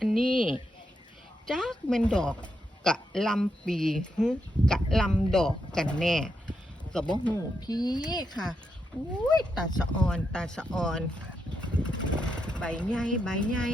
อันนี้จักเป็นดอกกะลำปีฮึกะลำดอกกันแน่กับบ่หูพี่ค่ะอุ้ยตาสะออนตาสะออน ใบใหญ่ใบใหญ่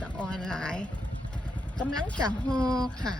สะออนหลายกำลังจะหอค่ะ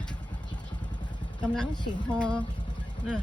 กำลังสิหอนะ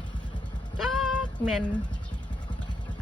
จักแมน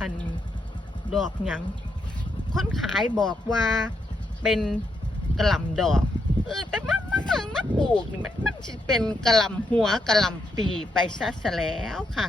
อันดอกหยังคนขายบอกว่า เป็นกระลำดอก เออ แต่มามามามาปลูกนี่มันมันจะเป็นกระลำหัวกระลำปีไปซะซะแล้วค่ะ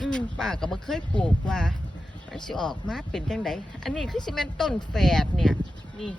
อืมป้าก็บ่เคยปลูกว่า มันสิออกมาเป็นจังไดอันนี้คือสิแม่นต้นแฝดเนี่ย นี่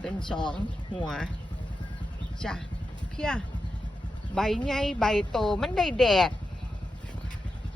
เป็นสองหัวจ้ะเพี้ยใบใหญ่ใบโตมันได้แดด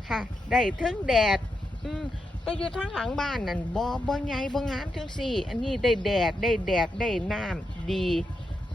ค่ะ ได้เทิงแดด อืม ก็อยู่ทางหลังบ้านนั่นบ่บ่ใหญ่บ่งามจังสี่ อันนี้ได้แดดได้แดดได้น้ำดี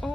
อ๋อ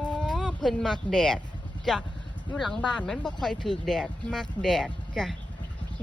เพิ่นมักแดดจ้ะอยู่หลังบ้านมันบ่ค่อยถูกแดดมักแดดจ้ะ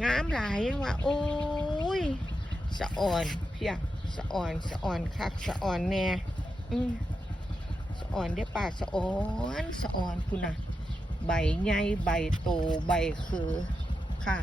งามหลายยังว่า โอ้ยสะอ่อนเพียสะอ่อนสะอ่อนคักสะอ่อนแน่อืมสะอ่อนได้ป่าสะอ่อนสะอ่อนคุณนะใบใหญ่ใบโตใบคือค่ะ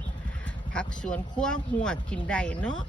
ผักสวนครัวหัวกินได้เนาะ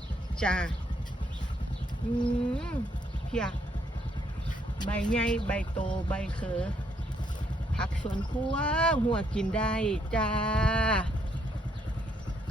จ้าอืมเพียใบใหญ่ใบโตใบเขอผักสวนครัวหัวกินได้จ้า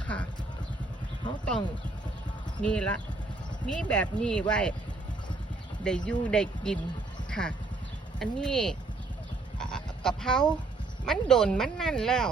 ค่ะเขาต้องนี่ละมีแบบนี้ไว้ ได้อยู่ได้กินค่ะ อันนี้กะเพรา มันโดนมันนั่นแล้ว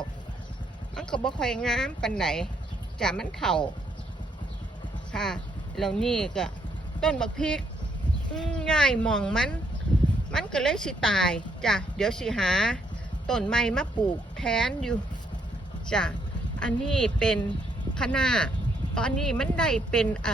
มันก็บ่ค่อยงามปันไหนจ้ะมันเข่า ค่ะแล้วนี่ก็ต้นบักพริกง่ายมองมัน มันก็เลยสิตายจ้ะเดี๋ยวสิหาต้นไม้มาปลูกแทนอยู่จ้ะอันนี้เป็นคะน้าตอนนี้มันได้เป็นอ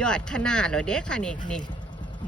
ยอดคะน้าเหรอเด้ค่ะนี่นี่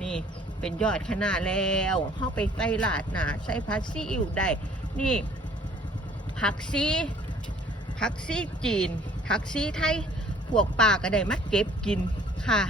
นี่เป็นยอดคะน้าแล้วเข้าไปใส่ลาดหนาใส่ผัดซีอิ๊วได้ นี่ผักซีผักซีจีนผักซีไทย พวกป่าก็ได้มาเก็บกินค่ะ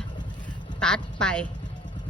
ตัดไป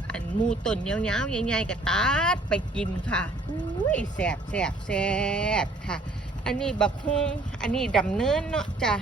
อันมูต้นยาวๆใหญ่ๆก็ตัดไปกินค่ะอุ้ยแสบแสบแสบค่ะ อันนี้บักฮุงอันนี้ดำเนินเนาะจ้ะ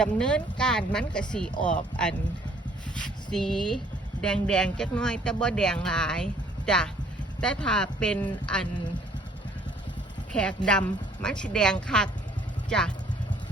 ดำเนินการมันก็สีออกอันสีแดงๆจักหน้อย แต่บ่แดงหลายจ้ะแต่ถ้าเป็นอันแขกดำมันสีแดงคักจ้ะ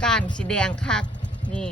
ก้านสีแดงคักนี่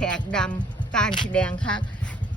ขกดำก้านสีแดงคัก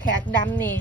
แขกดำนี่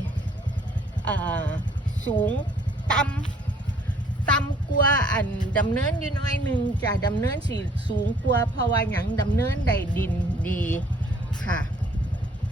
สูงต่ำต่ำกว่าอันดำเนินอยู่น้อยหนึ่งจะดำเนินสีสูงกว่าเพราะว่าอย่างดำเนินได้ดินดีค่ะ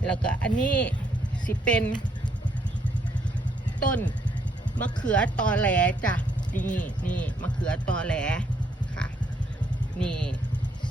แล้วก็อันนี้สิเป็นต้นมะเขือตอแหลจ้ะนี่นี่มะเขือตอแหล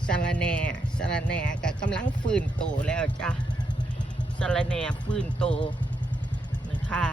สาระแหน่สาระแหน่ก็กำลังฟื้นโตแล้วจ้ะสาระแหน่ฟื้นโตนะคะ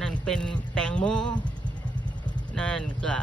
นั่นเป็นแตงโมนั่นก็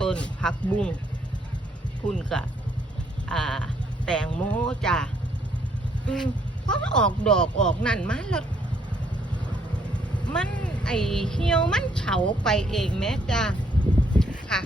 ต้นผักบุ้งพุ่นก็อ่าแตงโมจ้ะอืมเพราะมันออกดอกออกนั่นมาแล้วมันไอเหี่ยวมันเฉาไปเองแม่จ้ะค่ะ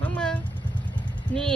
มาเมืองนี่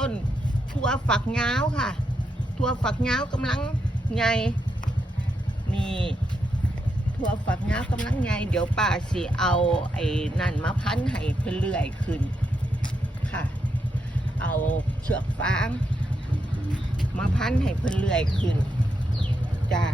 ต้นถั่วฝักยาวค่ะถั่วฝักยาวกำลังใหญ่นี่ถั่วฝักยาวกำลังใหญ่เดี๋ยวป้าสิเอาไอ้นั่นมาพันให้เพื่อเลื่อยขึ้นค่ะ เอาเชือกฟางมาพันให้เพื่อเลื่อยขึ้นจ้า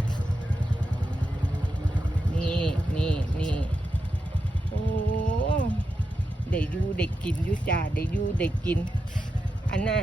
นี่นี่นี่โอ้ได้ยู่ได้กินยูจ้าได้อยู่ได้กิน อันนั้น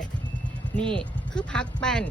นี่คือพักแป้น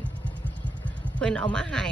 เพิ่นเอามาให้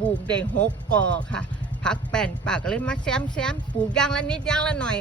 ปลูกได้หกกอค่ะพักแป้นปากเลยมาแซมแซมปลูกย่างละนิดย่างละหน่อย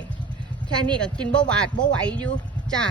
แค่นี้ก็กินบ่หวาดบ่ไหวอยู่จ้า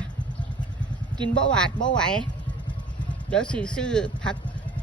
กินบ่หวาดบ่ไหว เดี๋ยวสิซื้อผัก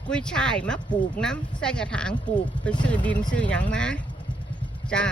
กุ้ยช่ายมาปลูกน้ำใส่กระถางปลูกไปซื้อดินซื้อหยังมาจ้า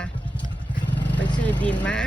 ไปซื้อดินมา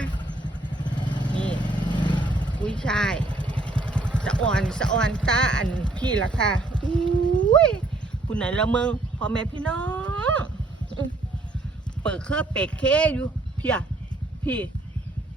นี่กุ้ยช่าย อ่อนสะอ่อนตาอันพี่ละค่ะอุ้ยผู้ไหนละเมืองพ่อแม่พี่น้องอเปิดเครื่อเปกเคอยู่เพี่ยพี่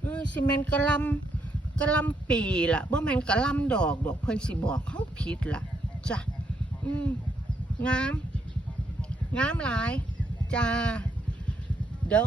เออสิแมนกะลำกะลำปีล่ะบ่แม่นกะลำดอกดอกเพิ่นสิบอกเฮาผิดล่ะจ้ะอืมงาม งามหลายจ้าเดี๋ยว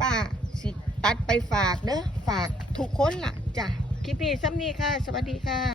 ป้าสิตัดไปฝากเด้อฝากทุกคนล่ะจ้ะคลิปนี้ซ้ำนี้ค่ะ สวัสดีค่ะ